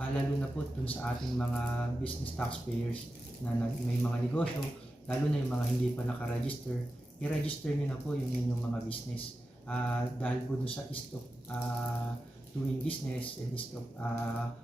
ah, lalo na po dun sa ating mga business taxpayers na may mga negosyo, lalo na yung mga hindi pa nakaregister, i-register nyo na po yung inyong mga business. Ah, dahil po dun sa ease of ah, doing business and ease of ah,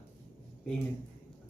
payment,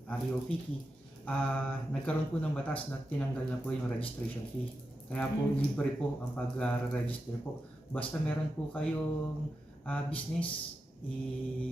uh, EOPT, ah, nagkaroon po ng batas na tinanggal na po yung registration fee. Kaya po Mm. libre po ang pag-register po. Basta meron po kayong ah, business, i-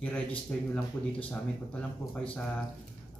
i-register nyo lang po dito sa amin. Punta lang po kayo sa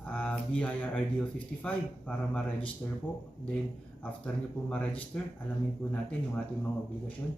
ah, BIR RDO 55 para ma-register po. Then, after nyo po ma-register, alamin po natin yung ating mga obligasyon.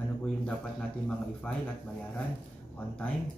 Ano po yung dapat natin mga i-file at bayaran on time.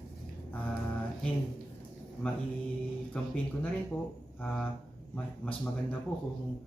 Ah, and, mai-campaign ko na rin po, ah, ma- mas maganda po kung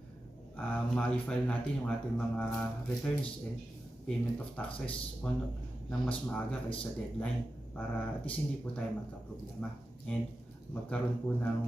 ah, ma-file natin yung ating mga returns and payment of taxes on ng mas maaga kaysa sa deadline para at least hindi po tayo magka-problema. And magkaroon po ng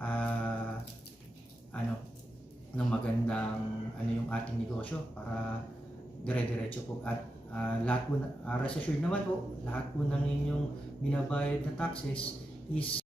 ah, ano ng magandang ano yung ating negosyo para dire-diretso po. At ah, lahat po na, uh, rest assured naman po lahat po ng inyong binabayad na taxes is